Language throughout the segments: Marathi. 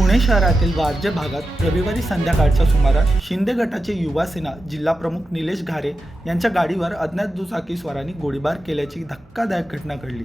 पुणे शहरातील वारजे भागात रविवारी संध्याकाळच्या सुमारास शिंदे गटाचे युवा सेना जिल्हा प्रमुख निलेश घारे यांच्या गाडीवर अज्ञात दुचाकीस्वारांनी गोळीबार केल्याची धक्कादायक घटना घडली.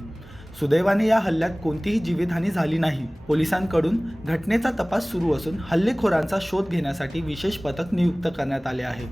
सुदैवाने या हल्ल्यात कोणतीही जीवितहानी झाली नाही. पोलिसांकडून घटनेचा तपास सुरू असून हल्लेखोरांचा शोध घेण्यासाठी विशेष पथक नियुक्त करण्यात आले आहे.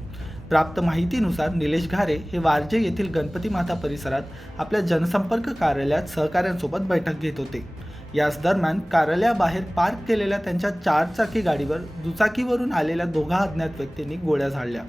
प्राप्त माहितीनुसार निलेश घारे हे वारजे येथील गणपती माता परिसरात आपल्या जनसंपर्क कार्यालयात सहकाऱ्यांसोबत बैठक घेत होते. याच दरम्यान कार्यालयाबाहेर पार्क केलेल्या त्यांच्या चारचाकी गाडीवर दुचाकीवरून आलेल्या दोघा अज्ञात व्यक्तींनी गोळ्या झाडल्या.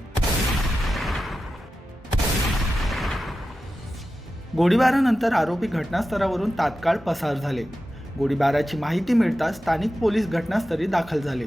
गोळीबारानंतर आरोपी घटनास्थळावरून तात्काळ पसार झाले. गोळीबाराची माहिती मिळताच स्थानिक पोलीस घटनास्थळी दाखल झाले.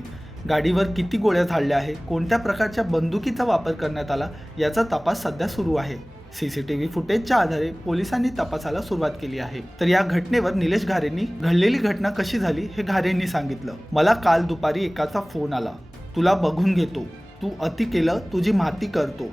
गाडीवर किती गोळ्या झाडल्या आहेत कोणत्या प्रकारच्या बंदुकीचा वापर करण्यात आला याचा तपास सध्या सुरू आहे. सीसीटीव्ही फुटेजच्या आधारे पोलिसांनी तपासाला सुरुवात केली आहे. तर या घटनेवर निलेश घारेंनी घडलेली घटना कशी झाली हे घारेंनी सांगितलं. मला काल दुपारी एकाचा फोन आला. तुला बघून घेतो. तू अति केलं तुझी माती करतो.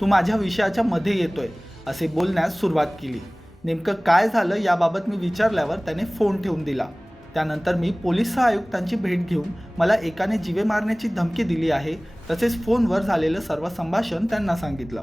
तू माझ्या विषयाच्या मध्ये येतोय असे बोलण्यास सुरुवात केली. नेमकं काय झालं याबाबत मी विचारल्यावर त्याने फोन ठेवून दिला. त्यानंतर मी पोलीस आयुक्तांची भेट घेऊन मला एकाने जीवे मारण्याची धमकी दिली आहे तसेच फोनवर झालेलं सर्व संभाषण त्यांना सांगितलं.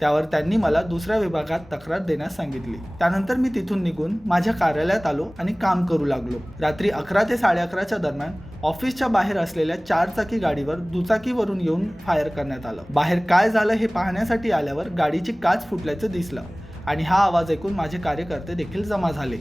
त्यावर त्यांनी मला दुसऱ्या विभागात तक्रार देण्यास सांगितली. त्यानंतर मी तिथून निघून माझ्या कार्यालयात आलो आणि काम करू लागलो. रात्री अकरा ते साडे अकराच्या दरम्यान ऑफिसच्या बाहेर असलेल्या चारचाकी गाडीवर दुचाकीवरून येऊन फायर करण्यात आलं. बाहेर काय झालं हे पाहण्यासाठी आल्यावर गाडीची काच फुटल्याचं दिसलं आणि हा आवाज ऐकून माझे कार्यकर्ते देखील जमा झाले.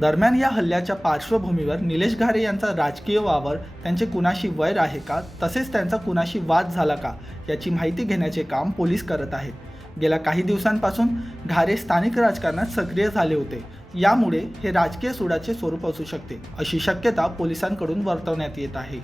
दरम्यान या हल्ल्याच्या पार्श्वभूमीवर निलेश घारे यांचा राजकीय वावर त्यांचे कुणाशी वैर आहे का? तसेच त्यांचा कुणाशी वाद झाला का? याची माहिती घेण्याचे काम पोलीस करत आहेत. गेल्या काही दिवसांपासून घारे स्थानिक राजकारणात सक्रिय झाले होते. यामुळे हे राजकीय सुडाचे स्वरूप असू शकते अशी शक्यता पोलिसांकडून वर्तवण्यात येत आहे.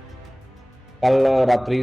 काल रात्री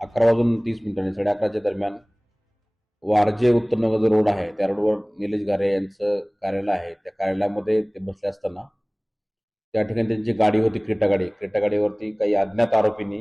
अकरा वाजून तीस मिनिटांनी साडे अकराच्या दरम्यान वारजे उत्तरनगर जो रोड आहे त्या रोडवर निलेश घारे यांचं कार्यालय आहे. त्या कार्यालयामध्ये ते बसले असताना त्या ठिकाणी त्यांची गाडी होती क्रीटा गाडी. क्रीटा गाडीवरती काही अज्ञात आरोपींनी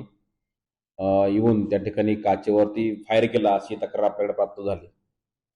येऊन त्या ठिकाणी काचेवरती फायर केला अशी तक्रार आपल्याकडे प्राप्त झाली.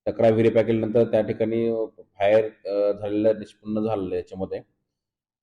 तक्रार व्हेरीफाय केल्यानंतर त्या ठिकाणी फायर झालेलं निष्पन्न झालेलं याच्यामध्ये.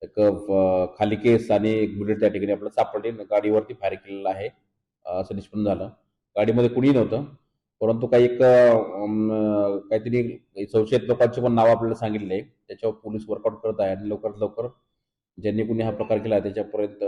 एक खाली केस आणि एक बुलेट त्या ठिकाणी आपल्याला सापडली. गाडीवरती फायर केलेलं आहे असं निष्पन्न झालं. गाडीमध्ये कुणीही नव्हतं. परंतु काही एक काहीतरी संशयित लोकांचे पण नाव आपल्याला सांगितले. त्याच्यावर पोलीस वर्कआउट करत आहे आणि लवकरात लवकर ज्यांनी कुणी हा प्रकार केला त्याच्यापर्यंत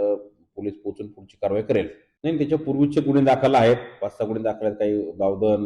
पोलीस पोहोचून पुढची कारवाई करेल. नाही त्याच्या पूर्वीचे गुन्हे दाखल आहेत. पाच सहा गुन्हे दाखल आहेत. काही गावधन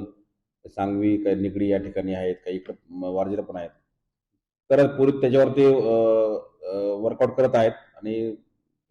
सांगवी काही निगडी या ठिकाणी आहेत. काही इकडं वारजेला पण आहेत. तर पूर्वी त्याच्यावरती वर्कआउट करत आहेत आणि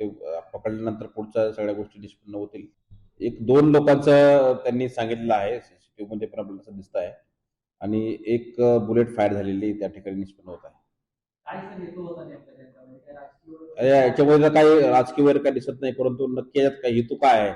ते पकडल्यानंतर पुढच्या सगळ्या गोष्टी निष्पन्न होतील. एक दोन लोकांचं त्यांनी सांगितलेलं आहे. सीसीटीव्ही मध्ये पण आपल्याला असं दिसत आहे आणि एक बुलेट फायर झालेली त्या ठिकाणी निष्पन्न होत आहे. या- याच्यामध्ये काही राजकीय वगैरे काही दिसत नाही परंतु नक्की यात काही हेतू काय आहे?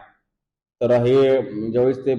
तर हे ज्यावेळेस ते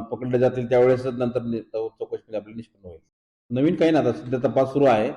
पकडले जातील त्यावेळेस नंतर चौकशीमध्ये आपल्याला निष्पन्न होईल. नवीन काही नाही आता सध्या तपास सुरू आहे.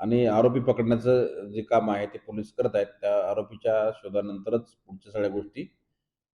आणि आरोपी पकडण्याचं जे काम आहे ते पोलीस करत आहेत. त्या आरोपीच्या शोधानंतरच पुढच्या सगळ्या गोष्टी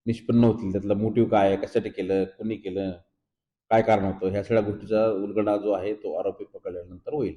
निष्पन्न होतील. त्यातला मोटिव्ह काय आहे कशासाठी केलं कोणी केलं? काय कारण होतं? ह्या सगळ्या गोष्टीचा उलगडा जो आहे तो आरोपी पकडल्यानंतर होईल.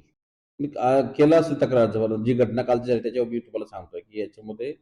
मी केला केलं असेल तक्रार जवळ. जी घटना कालची झाली त्याच्यावर मी तुम्हाला सांगतोय की याच्यामध्ये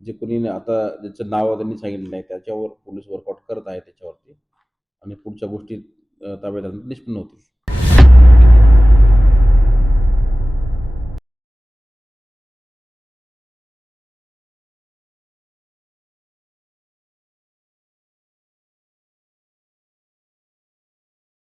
जे कोणी आता ज्याचं नाव त्यांनी सांगितलं नाही त्याच्यावर पोलीस वर्कआउट करत आहे त्याच्यावरती. आणि पुढच्या गोष्टी ताब्यात निष्पन्न होतील.